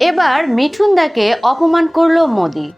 এবার মিঠুনদাকে অপমান করল মোদি।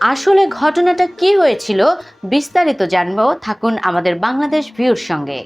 আসলে ঘটনাটা কি হয়েছিল বিস্তারিত জানব। থাকুন আমাদের বাংলাদেশ ভিউর সঙ্গে।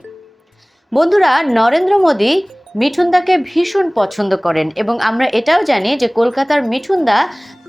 বন্ধুরা, নরেন্দ্র মোদী মিঠুনদাকে ভীষণ পছন্দ করেন এবং আমরা এটাও জানি যে কলকাতার মিঠুনদা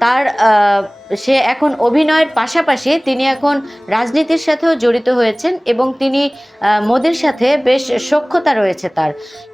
তার সে এখন অভিনয়ের পাশাপাশি তিনি এখন রাজনীতির সাথেও জড়িত হয়েছেন এবং তিনি মোদির সাথে বেশ সক্ষতা রয়েছে তার।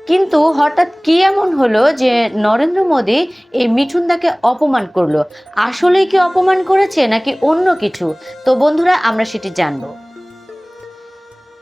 কিন্তু হঠাৎ কি এমন হলো যে নরেন্দ্র মোদী এই মিঠুনদাকে অপমান করল? আসলেই কি অপমান করেছে নাকি অন্য কিছু? তো বন্ধুরা, আমরা সেটি জানব।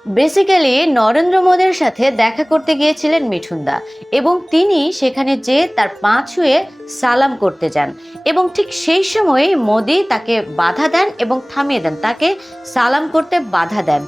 বেসিক্যালি নরেন্দ্র মোদীর সাথে দেখা করতে গিয়েছিলেন মিঠুনদা এবং তিনি সেখানে যে তার পা ছুঁয়ে সালাম করতে যান এবং ঠিক সেই সময়ে মোদি তাকে বাধা দেন এবং থামিয়ে দেন, তাকে সালাম করতে বাধা দেন।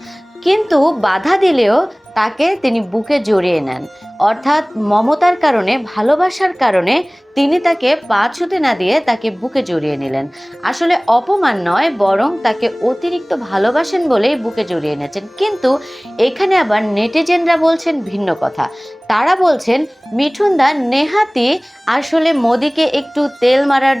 কিন্তু বাধা দিলেও তাকে তিনি বুকে জড়িয়ে নেন। অর্থাৎ মমতার কারণে, ভালোবাসার কারণে তিনি তাকে পা ছুতে না দিয়ে তাকে বুকে জড়িয়ে নিলেন। আসলে অপমান নয়, বরং তাকে অতিরিক্ত ভালোবাসেন বলেই বুকে জড়িয়ে এনেছেন। কিন্তু এখানে আবার নেটিজেনরা বলছেন ভিন্ন কথা। তারা বলছেন মিঠুনদা নেহাতি আসলে মোদিকে একটু তেল মারার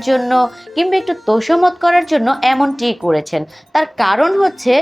জন্য কিংবা একটু তোষমত করার জন্য এমনটি করেছেন। তার কারণ হচ্ছে,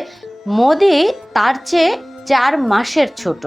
মোদি তার চেয়ে চার মাসের ছোট।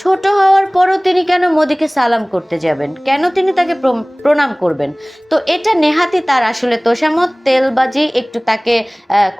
ছোট হওয়ার পরও তিনি কেন মোদিকে সালাম করতে যাবেন? কেন তিনি তাকে প্রণাম করবেন? তো এটা নেহাতি তার আসলে তোষামত। তেলবাজি একটু তাকে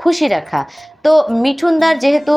খুশি রাখা। তো মিঠুনদার যেহেতু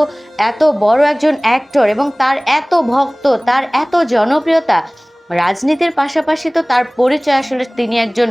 এত বড় একজন অ্যাক্টর এবং তার এত ভক্ত, তার এত জনপ্রিয়তা, রাজনীতির পাশাপাশি তো তার পরিচয় আসলে তিনি একজন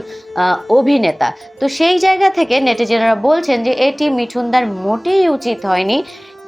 অভিনেতা। তো সেই জায়গা থেকে নেটিজেনরা বলছেন যে এটি মিঠুনদার মোটেই উচিত হয়নি।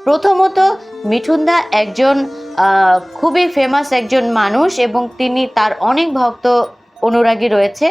প্রথমত মিঠুনদা একজন খুবই ফেমাস একজন মানুষ এবং তিনি তার অনেক ভক্ত অনুরাগী রয়েছে।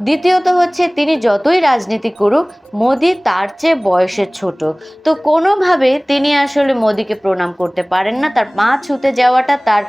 দ্বিতীয়ত হচ্ছে, তিনি যতই রাজনীতি করুক, মোদি তার চেয়ে বয়সে ছোট। তো কোনোভাবে তিনি আসলে মোদিকে প্রণাম করতে পারেন না। তার পা ছুতে যাওয়াটা তার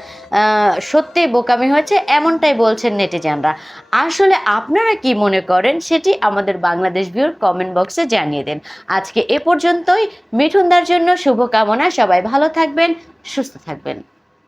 সত্যিই বোকামি হয়েছে, এমনটাই বলছেন নেটিজানরা। আসলে আপনারা কি মনে করেন, সেটি আমাদের বাংলাদেশ ভিউর কমেন্ট বক্সে জানিয়ে দেন। আজকে এ পর্যন্তই। মিঠুনদার জন্য শুভকামনা। সবাই ভালো থাকবেন, সুস্থ থাকবেন।